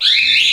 Thank you.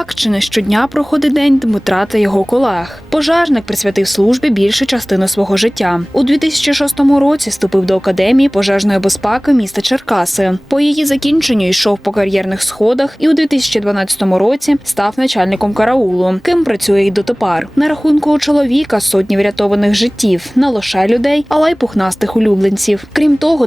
Так чи не щодня проходить день Дмитра та його колег. Пожежник присвятив службі більшу частину свого життя. У 2006 році вступив до академії пожежної безпеки міста Черкаси. По її закінченню йшов по кар'єрних сходах і у 2012 році став начальником караулу. Ким працює й дотепер. На рахунку у чоловіка сотні врятованих життів, не лише людей, але й пухнастих улюбленців. Крім того,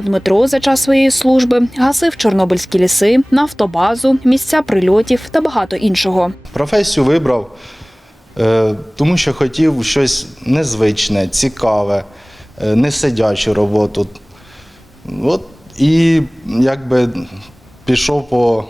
Дмитро за час своєї служби гасив чорнобильські ліси, нафтобазу, місця прильотів та багато іншого. Професію вибрав, е, тому що хотів щось незвичне, цікаве, е, несидячу роботу. От і якби пішов по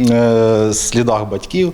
е, слідах батьків.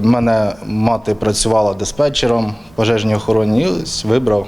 Мене мати працювала диспетчером пожежній охороні і ось вибрав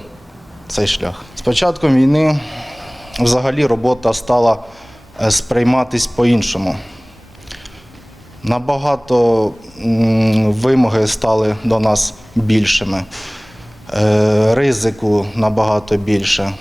цей шлях. З початком війни взагалі робота стала сприйматись по-іншому. Набагато вимоги стали до нас більшими, е, ризику набагато більше.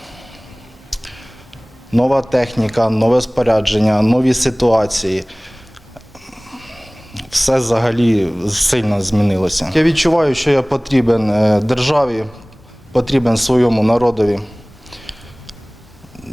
Нова техніка, нове спорядження, нові ситуації. Все взагалі сильно змінилося. Я відчуваю, що я потрібен е, державі, потрібен своєму народові.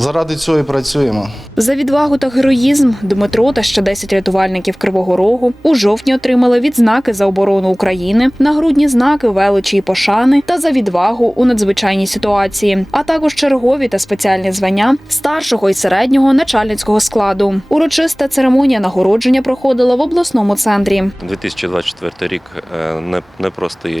Заради цього і працюємо. За відвагу та героїзм Дмитро та ще 10 рятувальників Кривого Рогу у жовтні отримали відзнаки за оборону України, нагрудні знаки величі і пошани та за відвагу у надзвичайній ситуації, а також чергові та спеціальні звання старшого і середнього начальницького складу. Урочиста церемонія нагородження проходила в обласному центрі. 2024 рік е, не- непростий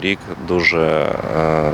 рік, дуже е,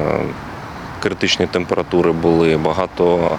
критичні температури були, багато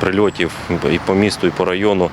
прильотів і по місту, і по району.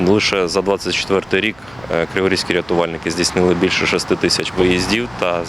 Лише за 24 рік е, криворізькі рятувальники здійснили більше 6 тисяч виїздів та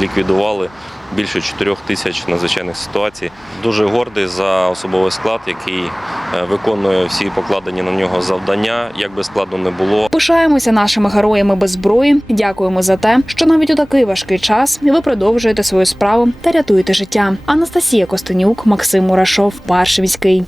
ліквідували більше 4 тисяч надзвичайних ситуацій. Дуже гордий за особовий склад, який е, виконує всі покладені на нього завдання, як би складно не було. Пишаємося нашими героями без зброї. Дякуємо за те, що навіть у такий важкий час ви продовжуєте свою справу та рятуєте життя. Анастасія Костенюк, Максим Мурашов, Перший міський.